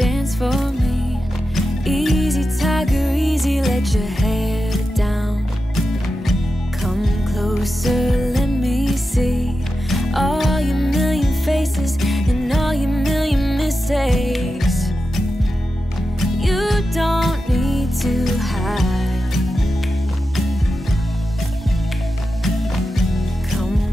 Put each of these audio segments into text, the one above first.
dance for me.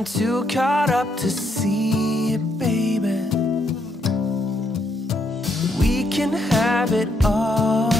Been too caught up to see it, baby. We can have it all.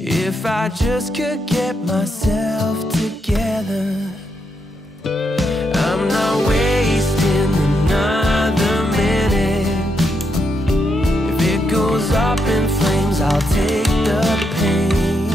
If I just could get myself together. I'm not wasting another minute. If it goes up in flames, I'll take the pain.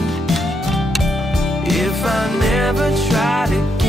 If I never try to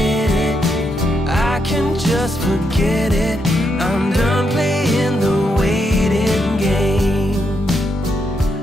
just forget it. I'm done playing the waiting game.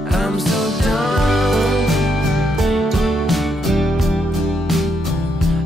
I'm so done.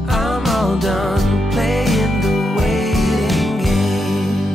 I'm all done playing the waiting game.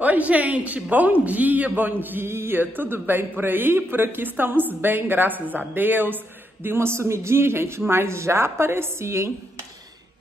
Oi, gente, bom dia, bom dia. Tudo bem por aí? Por aqui estamos bem, graças a Deus. Dei uma sumidinha, gente, mas já apareci, hein?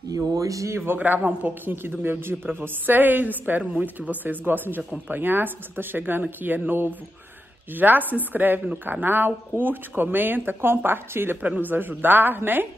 E hoje vou gravar um pouquinho aqui do meu dia para vocês. Espero muito que vocês gostem de acompanhar. Se você tá chegando aqui e é novo, já se inscreve no canal, curte, comenta, compartilha para nos ajudar, né?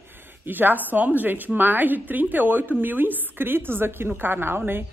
E já somos, gente, mais de 38 mil inscritos aqui no canal, né?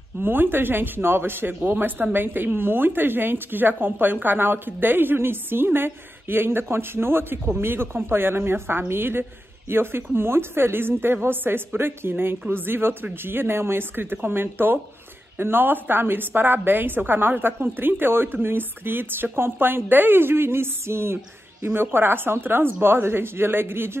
Muita gente nova chegou, mas também tem muita gente que já acompanha o canal aqui desde o início, né? E ainda continua aqui comigo, acompanhando a minha família. E eu fico muito feliz em ter vocês por aqui, né? Inclusive, outro dia, né, uma inscrita comentou... Nossa, Tamires, parabéns, seu canal já tá com 38 mil inscritos, te acompanho desde o inicinho. E meu coração transborda, gente, de alegria de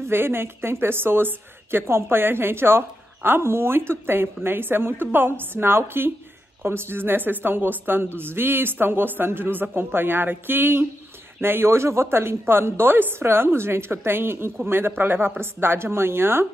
ver, né, que tem pessoas que acompanham a gente, ó, há muito tempo, né? Isso é muito bom, sinal que Como se diz, né? Vocês estão gostando dos vídeos, estão gostando de nos acompanhar aqui. Né? E hoje eu vou estar limpando dois frangos, gente, que eu tenho encomenda para levar para a cidade amanhã.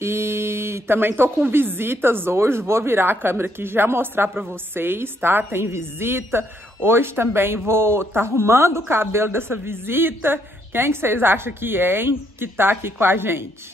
E também tô com visitas hoje, vou virar a câmera aqui já mostrar para vocês, tá? Tem visita. Hoje também vou estar tá arrumando o cabelo dessa visita. Quem que vocês acham que é, hein? Que tá aqui com a gente?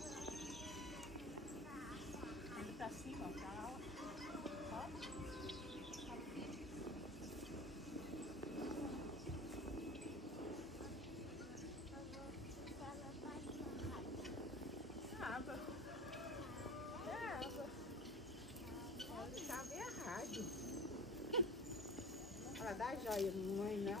Ela dá joia, mamãe, não.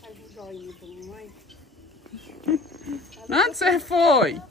Faz um joinha pra mamãe. Onde você foi?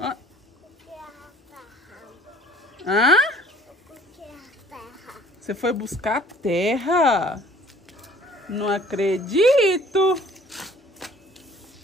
Hã? Hã? Você foi buscar terra? Não acredito.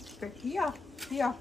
Fica aqui, ó. Aqui, ó.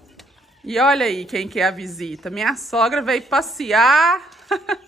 E olha aí quem que é a visita. Minha sogra veio passear.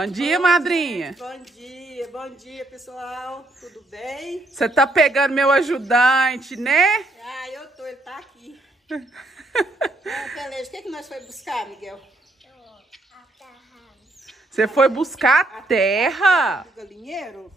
Bom dia, madrinha. Bom dia, bom dia, pessoal. Tudo bem? Você tá pegando meu ajudante, né? Ah, eu tô, ele tá aqui. o que, que nós foi buscar, Miguel? Você foi buscar terra? Do galinheiro?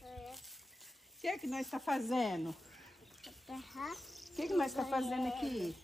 O que que nós está fazendo? O que que nós está fazendo aqui?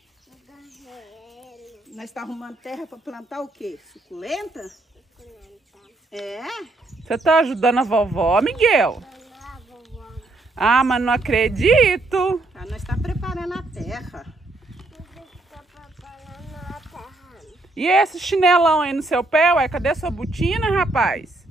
Nós está arrumando terra para plantar o quê? Suculenta? É? Você tá ajudando a vovó, Miguel? Ah, mas não acredito. Ah, nós está preparando a terra. E esse chinelão aí no seu pé, ué? Cadê sua botina, rapaz?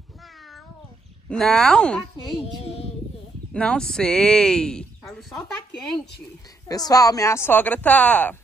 Não? Tá quente. Não sei. O sol tá quente. Pessoal, minha sogra tá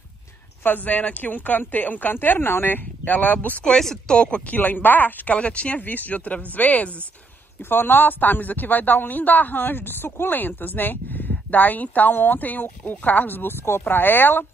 fazendo aqui um canteiro, um canteiro não, né? Ela buscou esse toco aqui lá embaixo, que ela já tinha visto de outras vezes, e falou, nossa, Tamis, aqui vai dar um lindo arranjo de suculentas, né? Daí, então, ontem o, o Carlos buscou pra ela,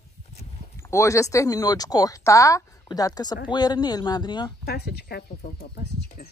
hoje esse terminou de cortar, cuidado com essa poeira nele, madrinha. Passa de cá, por favor, passa de cá.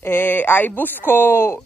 É, aí buscou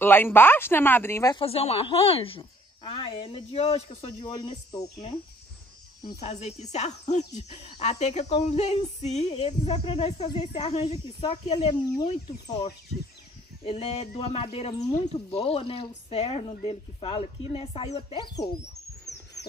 lá embaixo, né, madrinha, vai fazer um arranjo. Ah, é, não é de hoje que eu sou de olho nesse toco, né? Vamos fazer aqui esse arranjo. Até que eu convenci eles é para nós fazer esse arranjo aqui. Só que ele é muito forte. Ele é de uma madeira muito boa, né? O cerno dele que fala aqui, né? Saiu até fogo.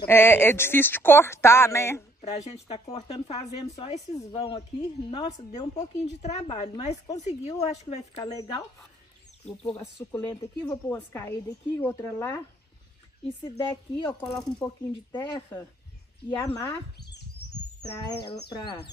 É, poder- é difícil de cortar, né? Pra gente estar cortando, fazendo só esses vão aqui. Nossa, deu um pouquinho de trabalho. Mas conseguiu, acho que vai ficar legal. Vou pôr a suculenta aqui, vou pôr umas caídas aqui, outra lá. E se der aqui, eu coloco um pouquinho de terra e amar pra ela, pra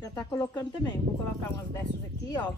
já tá colocando também. Vou colocar umas dessas aqui, ó.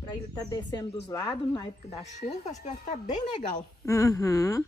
Pra ele tá descendo dos lados na época da chuva. Acho que vai ficar bem legal. Uhum.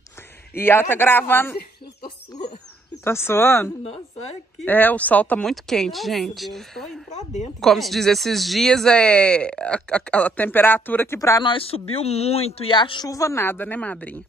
E ela tá gravando... Eu tô suando. Tá suando? Nossa, olha aqui. É, o sol tá muito quente, Nossa, gente. Deus, tô indo pra dentro. Como né? se diz, esses dias é a, a- a temperatura aqui pra nós subiu muito e a chuva nada, né, madrinha?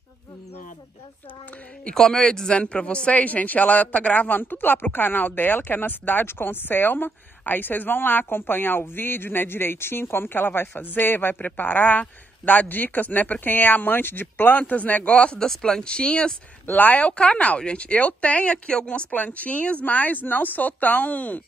E como eu ia dizendo pra vocês, gente, ela tá gravando tudo lá pro canal dela, que é na cidade com Selma. Aí vocês vão lá acompanhar o vídeo, né, direitinho, como que ela vai fazer, vai preparar, dar dicas, né, pra quem é amante de plantas, né, gosta das plantinhas. Lá é o canal, gente. Eu tenho aqui algumas plantinhas, mas não sou tão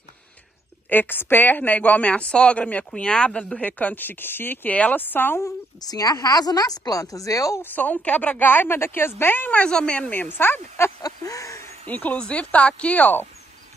expert, né? Igual minha sogra, minha cunhada do Recanto Chique Chique, elas são, assim, arrasam nas plantas. Eu sou um quebra-galho, mas daqueles bem mais ou menos mesmo, sabe? Inclusive tá aqui, ó,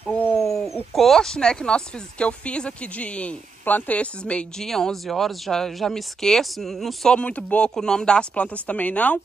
o, o coxo, né, que, nós fiz, que eu fiz aqui de... Plantei esses meio-dia, 11 horas, já, já me esqueço. Não sou muito boa com o nome das plantas também, não.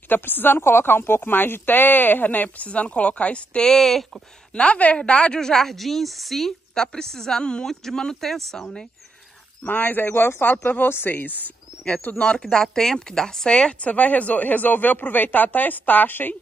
que tá precisando colocar um pouco mais de terra, né? Precisando colocar esterco. Na verdade, o jardim em si tá precisando muito de manutenção, né? Mas é igual eu falo para vocês. É tudo na hora que dá tempo, que dá certo. Você vai resol resolver aproveitar até esse taxa, hein?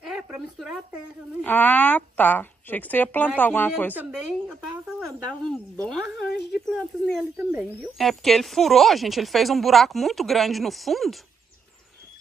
É, pra misturar a terra, né? Ah, tá. Achei que você ia plantar alguma coisa. também, eu tava falando, dá um bom arranjo de plantas nele também, viu? É, porque ele furou, gente. Ele fez um buraco muito grande no fundo.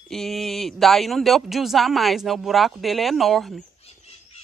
E daí não deu de usar mais, né? O buraco dele é enorme.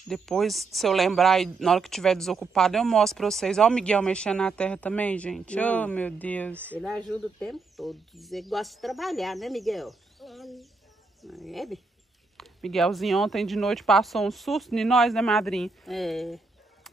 Depois, se eu lembrar, e na hora que tiver desocupado, eu mostro pra vocês. Ó o Miguel mexendo na terra também, gente. Oh, meu Deus. Ele ajuda o tempo todo. Que gosta de trabalhar, né, Miguel? É, Bi? Miguelzinho ontem de noite passou um susto em nós, né, madrinha? É.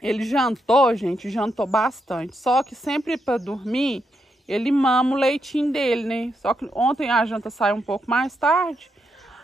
Ele jantou, gente, jantou bastante. Só que sempre para dormir, ele mama o leitinho dele, né? Só que ontem a janta saiu um pouco mais tarde.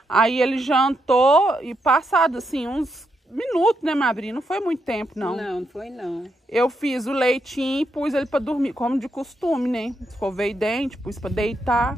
Aí ele jantou e passado assim uns minutos, né, madrinha? Não foi muito tempo, não. Não, não foi não. Eu fiz o leitinho e pus ele para dormir, como de costume, né? Escovei dente, pus para deitar.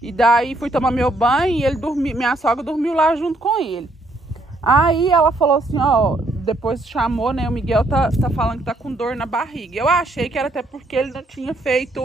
E daí fui tomar meu banho e ele dormiu, minha sogra dormiu lá junto com ele. Aí ela falou assim, ó, depois chamou, né? O Miguel tá, tá falando que tá com dor na barriga. Eu achei que era até porque ele não tinha feito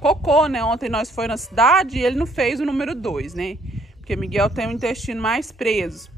cocô, né? Ontem nós foi na cidade e ele não fez o número 2, né? Porque Miguel tem o intestino mais preso.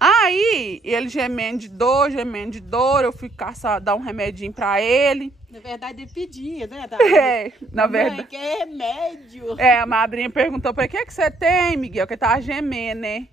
Aí, ele gemendo de dor, gemendo de dor, eu fui caçar, dar um remedinho pra ele. Na verdade, ele pedia, né? Da... É, na Mãe, verdade. que é remédio. É, a madrinha perguntou pra ele, o que, que você tem, Miguel? Que tava gemendo, né?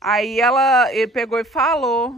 Aí ela, ele pegou e falou,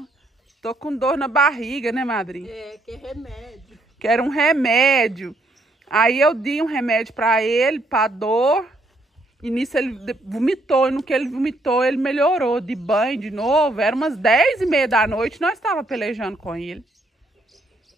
tô com dor na barriga, né, madrinha? É, que é remédio. Que era um remédio. Aí eu dei um remédio pra ele, pra dor. E nisso ele vomitou. E no que ele vomitou, ele melhorou de banho de novo. Era umas 10 e meia da noite, nós estava pelejando com ele.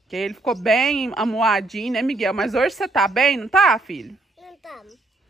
Que ele ficou bem amuadinho, né, Miguel? Mas hoje você tá bem, não tá, filho? Não tá,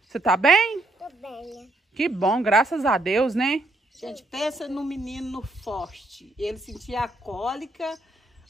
Você tá bem? tô bem? Que bom, graças a Deus, né? Gente, pensa no menino forte. Ele sentia a cólica,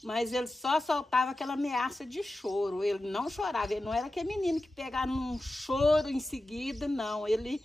mas ele só soltava aquela ameaça de choro. Ele não chorava. Ele não era aquele menino que pegava num choro em seguida, não. Ele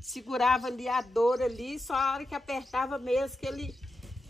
segurava ali a dor ali, só a hora que apertava mesmo que ele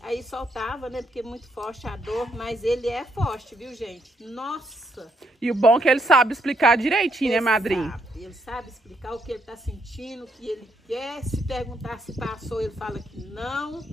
aí soltava, né? Porque é muito forte a dor, mas ele é forte, viu, gente? Nossa! E o bom é que ele sabe explicar direitinho, né, Ele madrinha? sabe, ele sabe explicar o que ele está sentindo, o que ele quer. Se perguntar se passou, ele fala que não.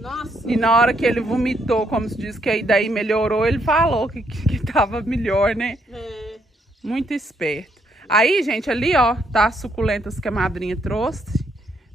Nossa, E na hora que ele vomitou, como se diz que aí daí melhorou, ele falou que, que, que tava melhor, né? é, Muito esperto. Aí, gente, ali, ó, tá as suculentas que a madrinha trouxe.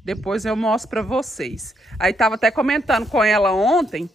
Depois eu mostro pra vocês. Aí tava até comentando com ela ontem,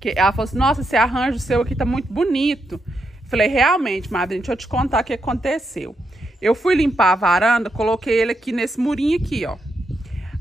que ela falou assim, nossa, esse arranjo seu aqui tá muito bonito. Falei, realmente, madrinha, deixa eu te contar o que aconteceu. Eu fui limpar a varanda, coloquei ele aqui nesse murinho aqui, ó.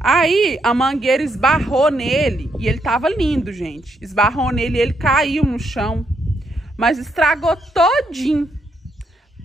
Aí a mangueira esbarrou nele e ele tava lindo, gente. Esbarrou nele e ele caiu no chão. Mas estragou todinho.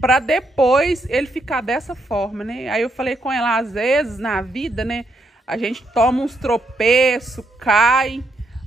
Pra depois ele ficar dessa forma, né? Aí eu falei com ela, às vezes na vida, né? A gente toma uns tropeços, cai,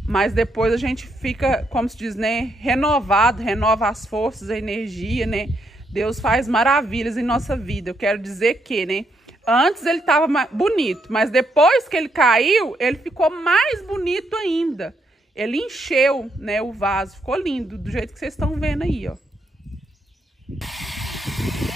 mas depois a gente fica, como se diz, né? Renovado, renova as forças, a energia, né? Deus faz maravilhas em nossa vida. Eu quero dizer que, né? Antes ele estava bonito, mas depois que ele caiu, ele ficou mais bonito ainda. Ele encheu, né, o vaso, ficou lindo, do jeito que vocês estão vendo aí, ó.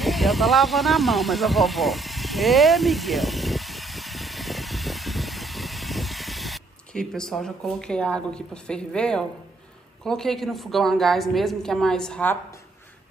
Miguel tá lavando a mão, mas a vovó. Ê, Miguel. Aqui, pessoal, já coloquei a água aqui pra ferver, ó. Coloquei aqui no fogão a gás mesmo, que é mais rápido.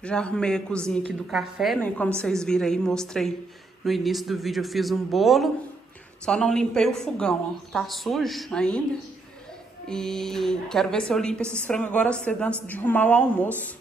Já arrumei a cozinha aqui do café, né? Como vocês viram aí, mostrei no início do vídeo, eu fiz um bolo. Só não limpei o fogão, ó. Tá sujo ainda. E quero ver se eu limpo esses frangos agora cedo, antes de arrumar o almoço.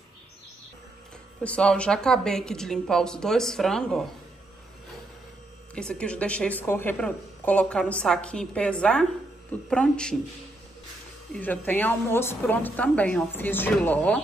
Pessoal, já acabei aqui de limpar os dois frangos, ó. Esse aqui eu já deixei escorrer pra colocar no saquinho e pesar. Tudo prontinho. E já tem almoço pronto também, ó. Fiz giló,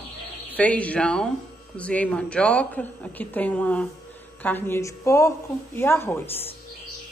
feijão, cozinhei mandioca. Aqui tem uma carninha de porco e arroz.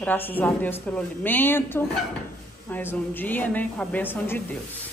Graças a Deus pelo alimento. Mais um dia, né? Com a bênção de Deus.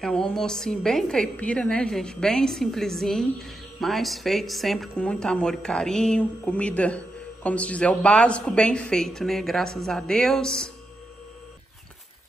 É um almocinho bem caipira, né, gente? Bem simplesinho, mas feito sempre com muito amor e carinho. Comida, como se diz, é o básico bem feito, né? Graças a Deus.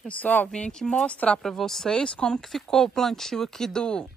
Pessoal, vim aqui mostrar para vocês como que ficou o plantio aqui do,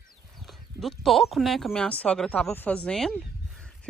do toco, né? Que a minha sogra tava fazendo.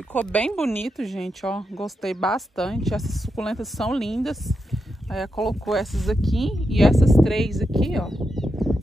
Ficou bem bonito, gente, ó. Gostei bastante. Essas suculentas são lindas. Aí colocou essas aqui e essas três aqui, ó.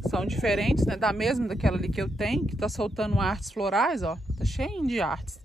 São diferentes, né? Da mesma daquela ali que eu tenho, que tá soltando artes florais, ó. Tá cheio de artes.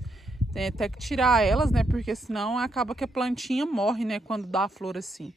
Tem até que tirar elas, né? Porque senão acaba que a plantinha morre, né? Quando dá flor assim.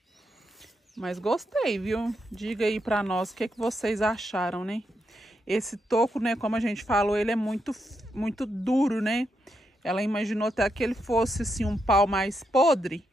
Mas gostei, viu? Diga aí pra nós o que, que vocês acharam, né? Esse toco, né? Como a gente falou, ele é muito, muito duro, né? Ela imaginou até que ele fosse assim um pau mais podre,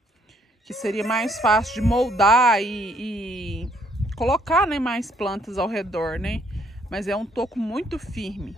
que seria mais fácil de moldar e, e colocar, né, mais plantas ao redor, né? Mas é um toco muito firme.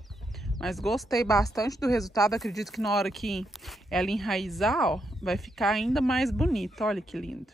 Mas gostei bastante do resultado. Acredito que na hora que ela enraizar, ó, vai ficar ainda mais bonita. Olha que lindo.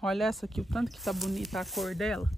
Olha essa aqui, o tanto que tá bonita a cor dela.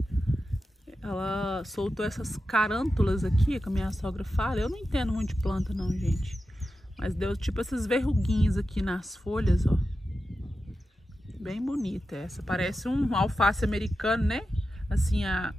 Ela soltou essas carântulas aqui, que a minha sogra fala. Eu não entendo muito de planta não, gente. Mas deu tipo essas verruguinhas aqui nas folhas, ó. Bem bonita essa. Parece um alface americano, né? Assim, a,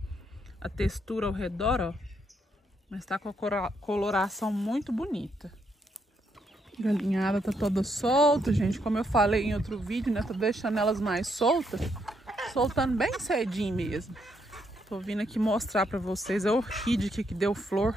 a textura ao redor, ó. Mas tá com a coloração muito bonita. Galinhada tá toda solta, gente. Como eu falei em outro vídeo, né? Tô deixando elas mais soltas. Soltando bem cedinho mesmo. Tô vindo aqui mostrar pra vocês a orquídea aqui que deu flor.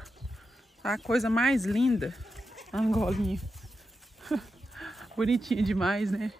Tá a coisa mais linda. Angolinha. Bonitinha demais, né?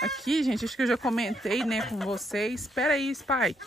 Aqui, gente, acho que eu já comentei, né, com vocês. Espera aí, Spike.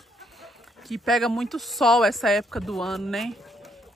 Que pega muito sol essa época do ano, né?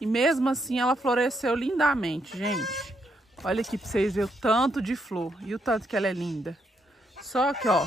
E mesmo assim ela floresceu lindamente, gente. Olha aqui pra vocês verem o tanto de flor e o tanto que ela é linda. Só que, ó,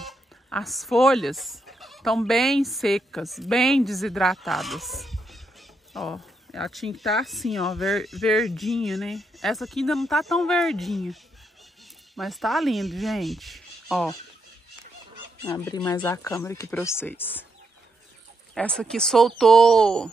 as folhas estão bem secas, bem desidratadas. Ó, que estar tá assim, ó, ver, verdinha, né? Essa aqui ainda não tá tão verdinha. Mas tá lindo, gente. Ó, vou abrir mais a câmera aqui pra vocês. Essa aqui soltou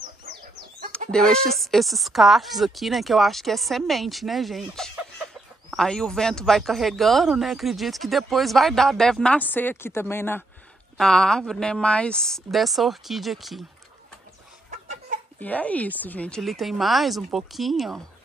deu esses, esses cachos aqui, né? Que eu acho que é semente, né, gente? Aí o vento vai carregando, né? Acredito que depois vai dar, deve nascer aqui também na, na árvore, né? Mas dessa orquídea aqui. E é isso, gente. Ele tem mais um pouquinho, ó.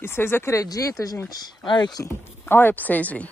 E vocês acreditam, gente? Olha aqui. Olha pra vocês verem.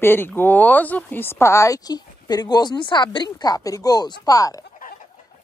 Perigoso, Spike. Perigoso não sabe brincar. Perigoso, para.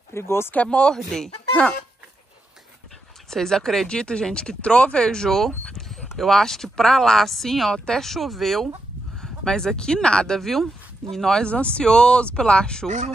Perigoso quer morder. Vocês acreditam, gente, que trovejou. Eu acho que pra lá, assim, ó, até choveu. Mas aqui nada, viu? E nós ansiosos pela chuva.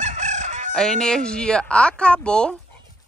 A energia acabou.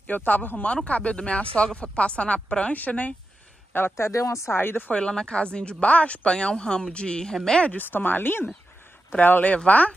Eu tava arrumando o cabelo da minha sogra, passando a prancha, né? Ela até deu uma saída, foi lá na casinha de baixo, apanhar um ramo de remédio, estomalina, pra ela levar.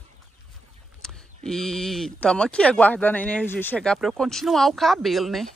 E estamos aqui aguardando a energia chegar para eu continuar o cabelo, né?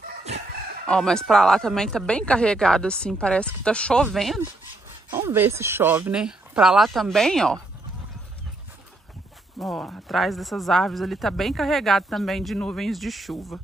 Ó, mas para lá também tá bem carregado assim, parece que tá chovendo. Vamos ver se chove, né? Para lá também, ó. Ó, atrás dessas árvores ali tá bem carregado também de nuvens de chuva.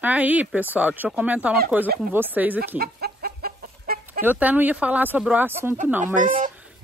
Aí, pessoal, deixa eu comentar uma coisa com vocês aqui. Eu até não ia falar sobre o assunto não, mas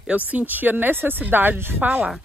eu sentia necessidade de falar.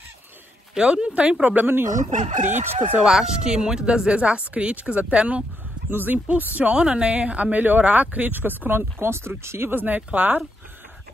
Eu não tenho problema nenhum com críticas, eu acho que muitas das vezes as críticas até no, nos impulsiona, né, a melhorar críticas construtivas, né, claro.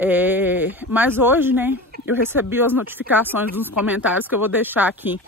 É, mas hoje, né, eu recebi as notificações dos comentários que eu vou deixar aqui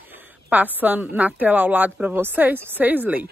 passando na tela ao lado para vocês, vocês leem.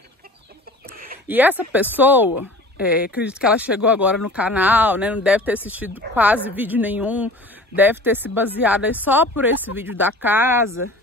E essa pessoa, é, acredito que ela chegou agora no canal, né, não deve ter assistido quase vídeo nenhum, deve ter se baseado aí só por esse vídeo da casa.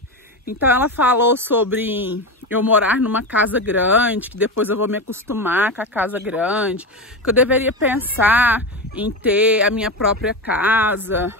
Então ela falou sobre eu morar numa casa grande, que depois eu vou me acostumar com a casa grande, que eu deveria pensar em ter a minha própria casa,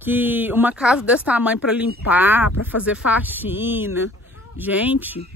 que uma casa desse tamanho para limpar, para fazer faxina. Gente,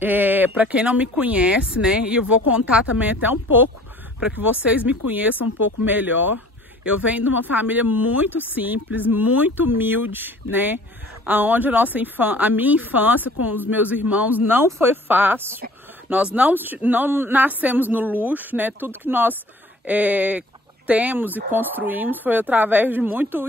é, para quem não me conhece, né, e eu vou contar também até um pouco para que vocês me conheçam um pouco melhor. Eu venho de uma família muito simples, muito humilde, né? Onde a, nossa a minha infância com os meus irmãos não foi fácil. Nós não, não nascemos no luxo, né? Tudo que nós é, temos e construímos foi através de muito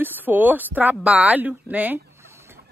esforço, trabalho, né?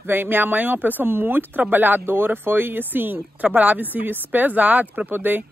Vem, minha mãe é uma pessoa muito trabalhadora, foi assim, trabalhava em serviços pesados para poder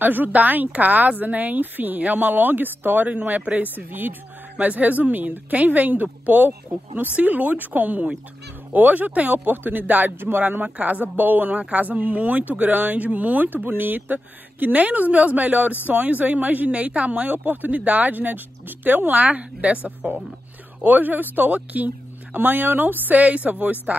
ajudar em casa, né? Enfim, é uma longa história e não é para esse vídeo, mas resumindo, quem vem do pouco não se ilude com muito. Hoje eu tenho a oportunidade de morar numa casa boa, numa casa muito grande, muito bonita, que nem nos meus melhores sonhos eu imaginei tamanha oportunidade, né, de, de ter um lar dessa forma. Hoje eu estou aqui. Amanhã eu não sei se eu vou estar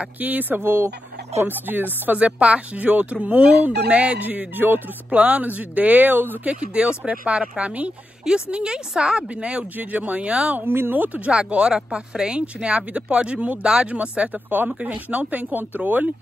aqui, se eu vou como se diz, fazer parte de outro mundo, né? De, de outros planos de Deus, o que que Deus prepara para mim. Isso ninguém sabe, né? O dia de amanhã, o minuto de agora para frente, né? A vida pode mudar de uma certa forma que a gente não tem controle.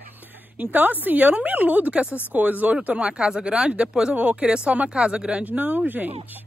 Então, assim, eu não me iludo com essas coisas. Hoje eu tô numa casa grande, depois eu vou querer só uma casa grande. Não, gente.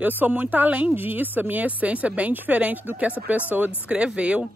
Eu sou muito além disso. A minha essência é bem diferente do que essa pessoa descreveu.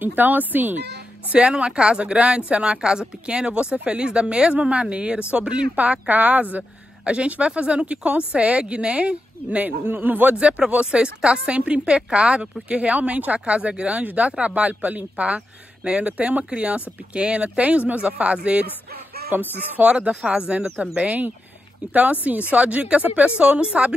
Então, assim, se é numa casa grande, se é numa casa pequena, eu vou ser feliz da mesma maneira. Sobre limpar a casa, a gente vai fazendo o que consegue, né? Não vou dizer para vocês que está sempre impecável, porque realmente a casa é grande, dá trabalho para limpar. Né? Eu ainda tenho uma criança pequena, tenho os meus afazeres, como se fora da fazenda também. Então, assim, só digo que essa pessoa não sabe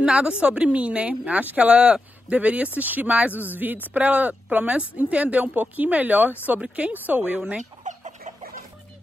nada sobre mim, né? Acho que ela deveria assistir mais os vídeos para ela, pelo menos, entender um pouquinho melhor sobre quem sou eu, né?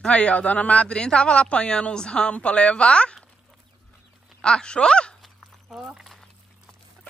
Aí, ó, a dona madrinha tava lá apanhando uns ramos para levar. Achou? Ó.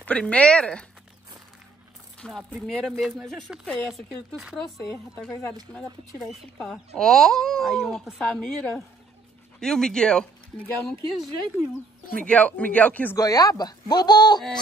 Primeira? Não, a primeira mesmo eu já chupei. Essa aqui eu trouxe pra você. Tá coisada aqui, mas dá pra tirar e chupar. Ó! Aí uma pra Samira. E o Miguel? Miguel não quis de jeito nenhum. Miguel, Miguel quis goiaba? Bubu! É.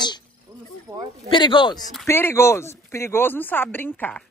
Perigoso, perigoso. Perigoso não sabe brincar.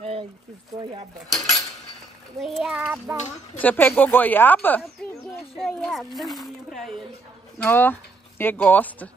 É, goiaba. Goiaba. Você pegou goiaba? Eu pedi goiaba. Menino pra ele. Ó, gosta.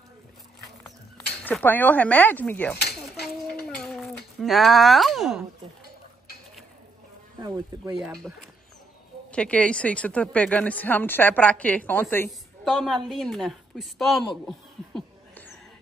Você apanhou remédio, Miguel? Papai não. Não. Outra. A outra goiaba. O que, que é isso aí que você tá pegando esse ramo de chá? É pra quê? Conta aí. Tomalina pro estômago.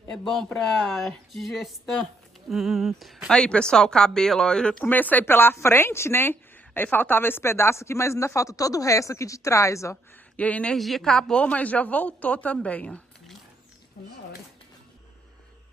É bom pra digestão. Hum. Aí, pessoal, o cabelo, ó. Eu comecei pela frente, né? Aí faltava esse pedaço aqui, mas ainda falta todo o resto aqui de trás, ó. E a energia acabou, mas já voltou também, ó.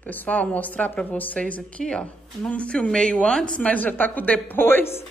Pessoal, mostrar pra vocês aqui, ó. Não filmei o antes, mas já tá com o depois.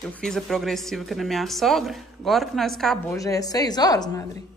Eu fiz a progressiva aqui na minha sogra. Agora que nós acabou, já é 6 horas, madre.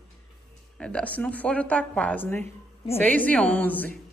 É, Se não for, já tá quase, né? 6 e 11.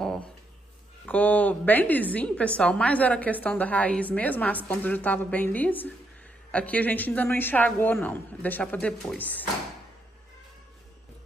Ó. Ficou bem lisinho, pessoal. Mas era questão da raiz mesmo. As pontas já estavam bem lisas. Aqui a gente ainda não enxagou, não. Vou deixar pra depois.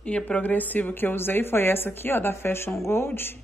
E a progressiva que eu usei foi essa aqui, ó, da Fashion Gold.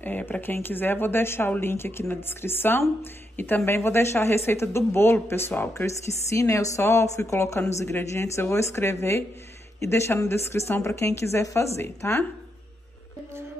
É, para quem quiser, vou deixar o link aqui na descrição. E também vou deixar a receita do bolo, pessoal, que eu esqueci, né? Eu só fui colocando os ingredientes, eu vou escrever e deixar na descrição para quem quiser fazer, tá?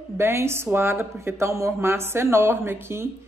Bem suada, porque tá um mormaço enorme aqui.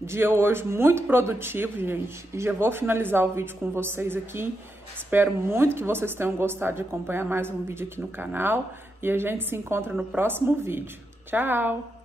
Dia hoje muito produtivo, gente. E já vou finalizar o vídeo com vocês aqui. Espero muito que vocês tenham gostado de acompanhar mais um vídeo aqui no canal. E a gente se encontra no próximo vídeo. Tchau!